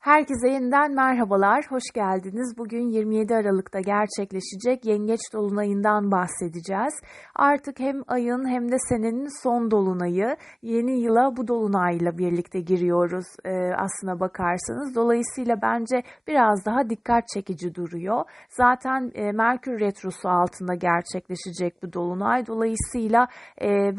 Herkese yeniden merhabalar, hoş geldiniz. Bugün 27 Aralık'ta gerçekleşecek Yengeç Dolunay'ından bahsedeceğiz. Artık hem ayın hem de senenin son dolunayı. Yeni yıla bu dolunayla birlikte giriyoruz e, aslına bakarsanız. Dolayısıyla bence biraz daha dikkat çekici duruyor. Zaten e, Merkür Retrosu altında gerçekleşecek bu dolunay. Dolayısıyla e,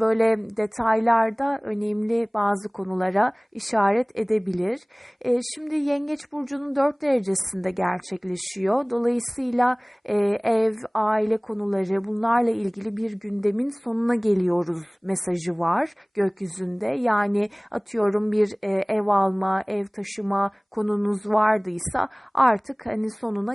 böyle detaylarda önemli bazı konulara işaret edebilir. E, şimdi Yengeç Burcu'nun 4 derecesinde gerçekleşiyor. Dolayısıyla e, ev, aile konuları bunlarla ilgili bir gündemin sonuna geliyoruz mesajı var gökyüzünde. Yani atıyorum bir e, ev alma, ev taşıma konunuz vardıysa artık hani sonuna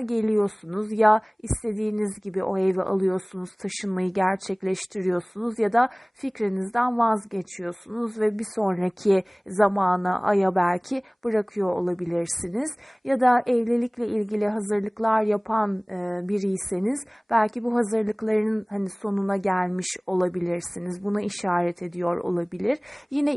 geliyorsunuz. Ya istediğiniz gibi o evi alıyorsunuz, taşınmayı gerçekleştiriyorsunuz ya da fikrinizden vazgeçiyorsunuz ve bir sonraki zamana, aya belki bırakıyor olabilirsiniz olabilirsiniz. Ya da evlilikle ilgili hazırlıklar yapan e, biriyseniz belki bu hazırlıkların hani sonuna gelmiş olabilirsiniz. Buna işaret ediyor olabilir. Yine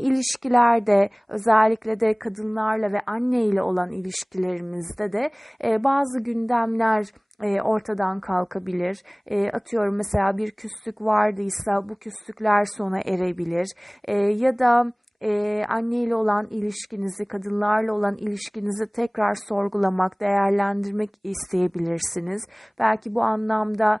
ilişkilerde özellikle de kadınlarla ve anne ile olan ilişkilerimizde de e, bazı gündemler e, ortadan kalkabilir. E, atıyorum mesela bir küslük vardıysa bu küslükler sona erebilir. E, ya da e, anneyle olan ilişkinizi, kadınlarla olan ilişkinizi tekrar sorgulamak, değerlendirmek isteyebilirsiniz. Belki bu anlamda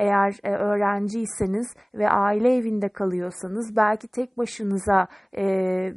eğer e, öğrenciyseniz ve aile evinde kalıyorsanız belki tek başınıza, e,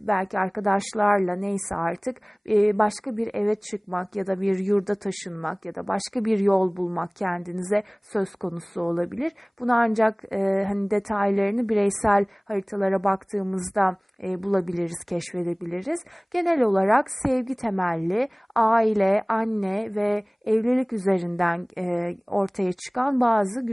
belki arkadaşlarla neyse artık e, başka bir eve çıkmak ya da bir yurda taşınmak ya da başka bir yol bulmak kendinize söz konusu olabilir. Bunu ancak e, hani detaylarını bireysel haritalara baktığımızda e, bulabiliriz, keşfedebiliriz. Genel olarak sevgi temelli aile, anne ve evlilik üzerinden e, ortaya çıkan bazı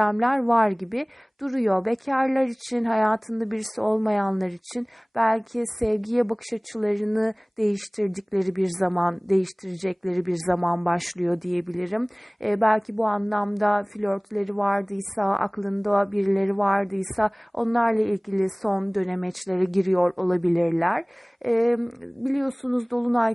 gündemler var gibi duruyor. Bekarlar için, hayatında birisi olmayanlar için belki sevgiye bakış açılarını değiştirdikleri bir zaman, değiştirecekleri bir zaman başlıyor diyebilirim. E, belki bu anlamda flörtleri vardıysa, aklında birileri vardıysa onlarla ilgili son dönemeçlere giriyor olabilirler. E, biliyorsunuz dolunay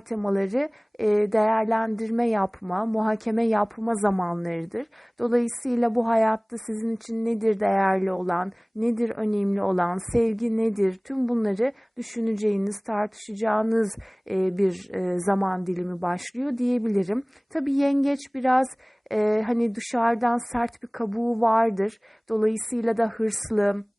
temaları e, değerlendirme yapma, muhakeme yapma zamanlarıdır. Dolayısıyla bu hayatta sizin için nedir değerli olan, nedir önemli olan, sevgi nedir? Tüm bunları düşüneceğiniz, tartışacağınız e, bir e, zaman dilimi başlıyor diyebilirim. Tabii yengeç biraz e, hani dışarıdan sert bir kabuğu vardır. Dolayısıyla da hırslı,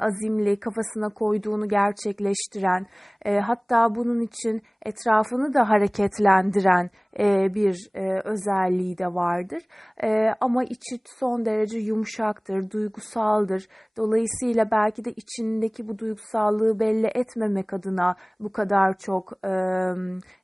azimli, kafasına koyduğunu gerçekleştiren, e, hatta bunun için etrafını da hareketlendiren e, bir e, özelliği de vardır. E, ama içi son derece yumuşaktır, duygusaldır. Dolayısıyla belki de içindeki bu duygusallığı belli etmemek adına bu kadar çok e,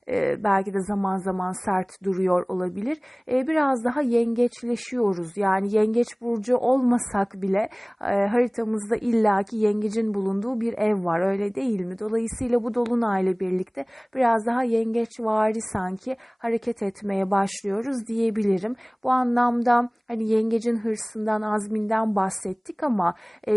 e, belki de zaman zaman sert duruyor olabilir. E, biraz daha yengeçleşiyoruz. Yani yengeç burcu olmasak bile e, haritamızda illaki yengecin bulunduğu bir ev var. Öyle değil mi? Dolayısıyla bu dolunayla birlikte biraz daha yengeç vari sanki hareket etmeye başlıyoruz diyebilirim. Bu anlamda hani yengecin hırsından, azminden bahsettik ama e,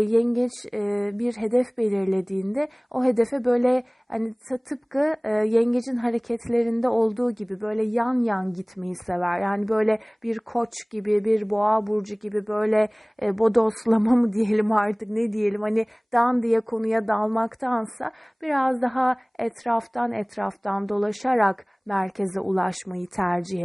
yengeç e, bir hedef belirlediğinde o hedefe böyle hani tıpkı e, yengecin hareketlerinde olduğu gibi böyle yan yan gitmeyi sever. Yani böyle bir koç gibi, bir boğa burcu gibi böyle e, bodoslama mı diyelim artık ne diyelim hani dan diye konuya dalmaktansa biraz daha etraftan etraftan dolaşarak merkeze ulaşmayı tercih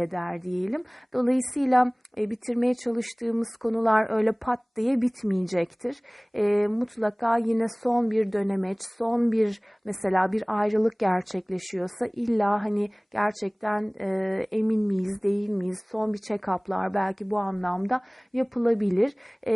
eder diyelim. Dolayısıyla e, bitirmeye çalıştığımız konular öyle pat diye bitmeyecektir. E, mutlaka yine son bir dönemeç, son bir mesela bir ayrılık gerçekleşiyorsa illa hani gerçekten e, emin miyiz, değil miyiz? Son bir check-up'lar belki bu anlamda yapılabilir. E,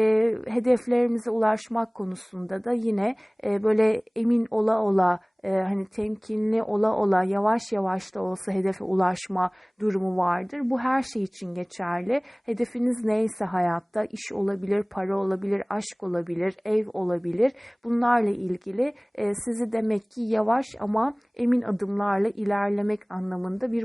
hedeflerimize ulaşmak konusunda da yine e, böyle emin ola ola e, hani temkinli ola ola yavaş yavaş da olsa hedefe ulaşma durumu vardır. Bu her şey için geçerli. Hedefiniz neyse hayatta iş olabilir, para olabilir, aşk olabilir, ev olabilir. Bunlarla ilgili e, sizi demek ki yavaş ama emin adımlarla ilerlemek anlamında bir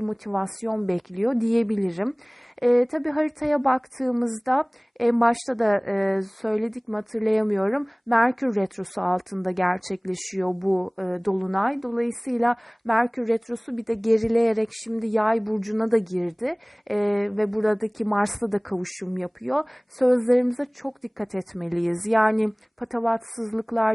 motivasyon bekliyor diyebilirim. E, tabii haritaya baktığımızda en başta da e, söyledik mi hatırlayamıyorum. Merkür Retrosu altında gerçekleşiyor bu e, dolunay. Dolayısıyla Merkür Retrosu bir de gerileyerek şimdi Yay burcuna da girdi e, ve buradaki Mars'la da kavuşum yapıyor. Sözlerimize çok dikkat etmeliyiz. Yani patavatsızlıklar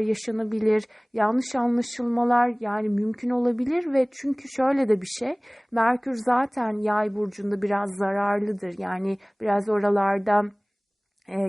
yaşanabilir, yanlış anlaşılmalar yani mümkün olabilir ve çünkü şöyle de bir şey. Merkür zaten Yay burcunda biraz zararlıdır. Yani biraz oralarda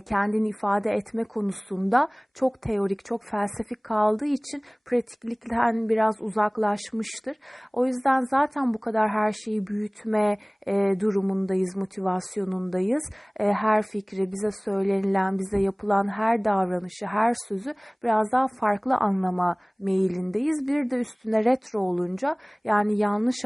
kendini ifade etme konusunda çok teorik, çok felsefik kaldığı için pratiklikten biraz uzaklaşmıştır. O yüzden zaten bu kadar her şeyi büyütme e, durumundayız, motivasyonundayız. E, her fikri, bize söylenilen, bize yapılan her davranışı, her sözü biraz daha farklı anlama meyilindeyiz. Bir de üstüne retro olunca yani yanlış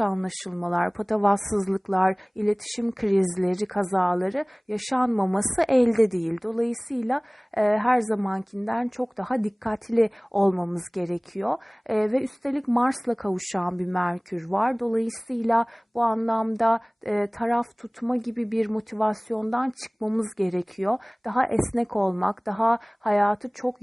anlaşılmalar, patavatsızlıklar, iletişim krizleri, kazaları yaşanmaması elde değil değil. Dolayısıyla e, her zamankinden çok daha dikkatli olmamız gerekiyor. E, ve üstelik Mars'la kavuşan bir Merkür var. Dolayısıyla bu anlamda e, taraf tutma gibi bir motivasyondan çıkmamız gerekiyor. Daha esnek olmak, daha hayatı çok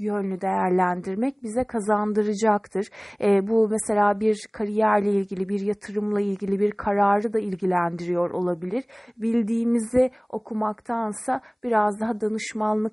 yönlü değerlendirmek bize kazandıracaktır. E, bu mesela bir kariyerle ilgili, bir yatırımla ilgili bir kararı da ilgilendiriyor olabilir. Bildiğimizi okumaktansa biraz daha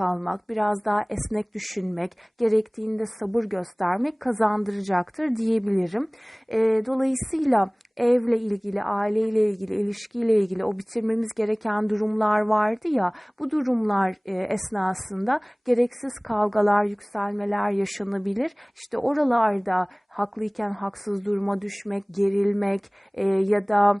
almak, biraz daha esnek düşünmek, gerektiğinde sabır göstermek kazandıracaktır diyebilirim. E, dolayısıyla evle ilgili, aileyle ilgili, ilişkiyle ilgili o bitirmemiz gereken durumlar vardı ya bu durumlar e, esnasında gereksiz kavgalar, yükselmeler yaşanabilir. İşte oralarda haklıyken haksız duruma düşmek, gerilmek e, ya da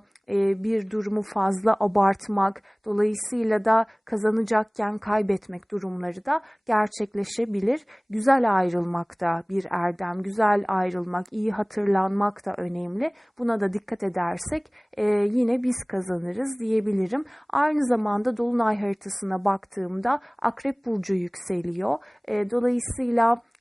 bir durumu fazla abartmak, dolayısıyla da kazanacakken kaybetmek durumları da gerçekleşebilir. Güzel ayrılmak da bir erdem, güzel ayrılmak, iyi hatırlanmak da önemli. Buna da dikkat edersek e, yine biz kazanırız diyebilirim. Aynı zamanda Dolunay haritasına baktığımda Akrep Burcu yükseliyor.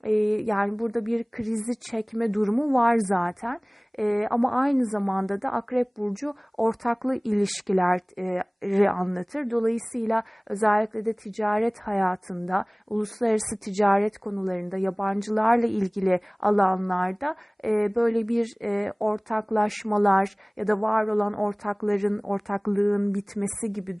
E, dolayısıyla yani burada bir krizi çekme durumu var zaten. E, ama aynı zamanda da Akrep Burcu ortaklı ilişkileri anlatır. Dolayısıyla özellikle de ticaret hayatında, uluslararası ticaret konularında, yabancılarla ilgili alanlarda e, böyle bir e, ortaklaşmalar ya da var olan ortakların, ortaklığın bitmesi gibi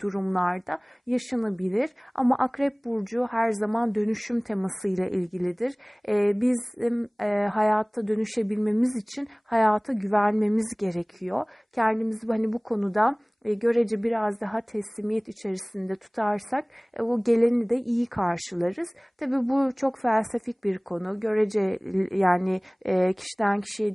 durumlarda yaşanabilir. Ama Akrep Burcu her zaman dönüşüm temasıyla ilgilidir. E, bizim hayatta dönüşebilmemiz için hayata güvenmemiz gerekiyor. Kendimizi hani bu konuda görece biraz daha teslimiyet içerisinde tutarsak e, o geleni de iyi karşılarız. Tabi bu çok felsefik bir konu. Görece yani e, kişiden kişiye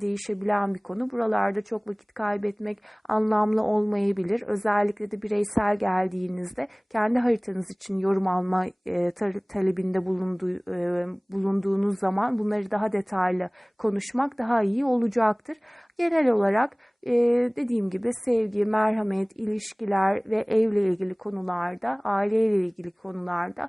değişebilen bir konu. Buralarda çok vakit kaybetmek anlamlı olmayabilir. Özellikle de bireysel geldiğinizde kendi haritanız için yorum alma e, talebinde bulunduğu, e, bulunduğunuz zaman bunları daha detaylı konuşmak daha iyi olacaktır. Genel olarak e, dediğim gibi sevgi, merhamet, ilişkiler ve evle ilgili konularda, aileyle ilgili konularda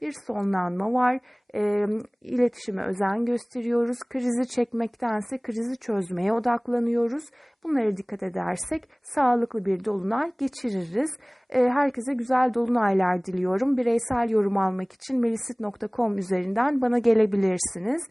bir sonlanma var. E, iletişime özen gösteriyoruz. Krizi çekmektense krizi çözmeye odaklanıyoruz. Bunlara dikkat edersek sağlıklı bir dolunay geçiririz. Herkese güzel dolunaylar diliyorum. Bireysel yorum almak için melisit.com üzerinden bana gelebilirsiniz.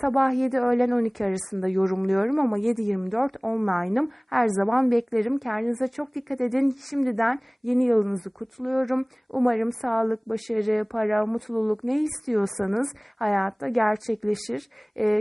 Sabah 7 öğlen 12 arasında yorumluyorum ama 7-24 online'ım. Her zaman beklerim. Kendinize çok dikkat edin. Şimdiden yeni yılınızı kutluyorum. Umarım sağlık, başarı, para, mutluluk ne istiyorsanız hayatta gerçekleşir.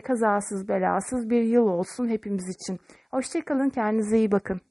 Kazasız belasız bir yıl olsun hepimiz için. Hoşçakalın, kendinize iyi bakın.